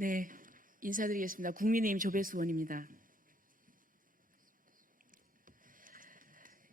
네, 인사드리겠습니다. 국민의힘 조배수 의원입니다.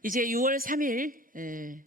이제 6월 3일 에,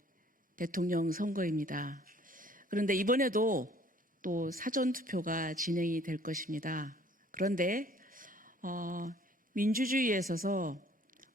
대통령 선거입니다. 그런데 이번에도 또 사전 투표가 진행이 될 것입니다. 그런데 어, 민주주의에 있어서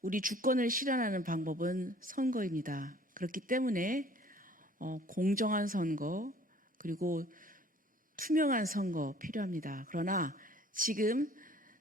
우리 주권을 실현하는 방법은 선거입니다. 그렇기 때문에 어, 공정한 선거 그리고 투명한 선거 필요합니다. 그러나 지금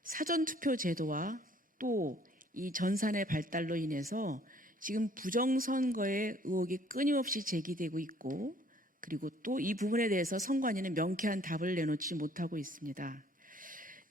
사전투표 제도와 또 이 전산의 발달로 인해서 지금 부정선거의 의혹이 끊임없이 제기되고 있고 그리고 또 이 부분에 대해서 선관위는 명쾌한 답을 내놓지 못하고 있습니다.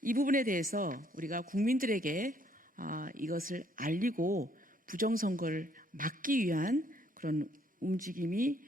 이 부분에 대해서 우리가 국민들에게 아, 이것을 알리고 부정선거를 막기 위한 그런 움직임이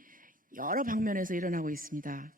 여러 방면에서 일어나고 있습니다.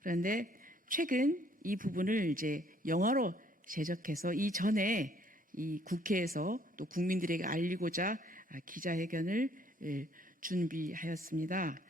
그런데 최근 이 부분을 이제 영화로 제작해서 이전에 이 국회에서 또 국민들에게 알리고자 아, 기자회견을 예, 준비하였습니다.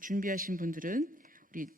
준비하신 분들은 우리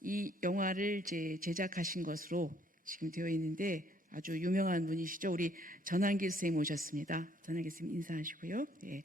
이 영화를 이제 제작하신 것으로 지금 되어 있는데 아주 유명한 분이시죠. 우리 전한길 선생님 오셨습니다. 전한길 선생님 인사하시고요. 예.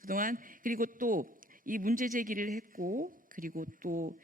그동안 그리고 또 이 문제 제기를 했고 그리고 또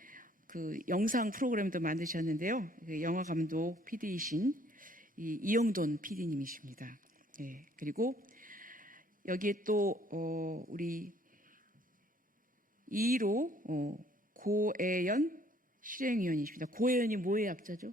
그 영상 프로그램도 만드셨는데요. 그 영화 감독 PD이신 이 이영돈 PD님이십니다. 예. 그리고 여기에 또 어, 우리 2로 어, 고애연 실행위원이십니다. 고애연이 뭐의 약자죠?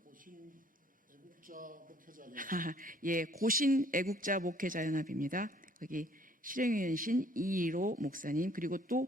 예, 고신 애국자 목회자 연합입니다. 거기 실행위원이신 이일호 목사님 그리고 또 어,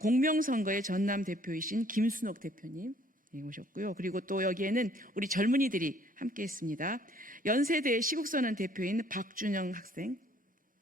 공명선거의 전남 대표이신 김순옥 대표님 예, 오셨고요. 그리고 또 여기에는 우리 젊은이들이 함께 했습니다. 연세대 시국선언 대표인 박준영 학생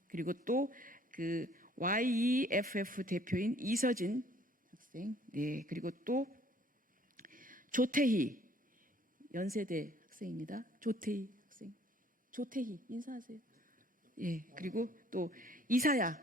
그리고 또 그 YEFF 대표인 이서진 학생 네 그리고 또 조태희 연세대 학생입니다. 조태희 학생. 조태희 인사하세요. 예. 그리고 또 이사야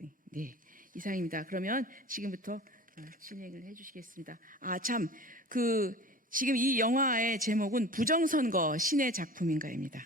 학생. 네. 이상입니다. 그러면 지금부터 어, 진행을 해 주시겠습니다. 아, 참. 그 지금 이 영화의 제목은 부정선거 신의 작품인가입니다.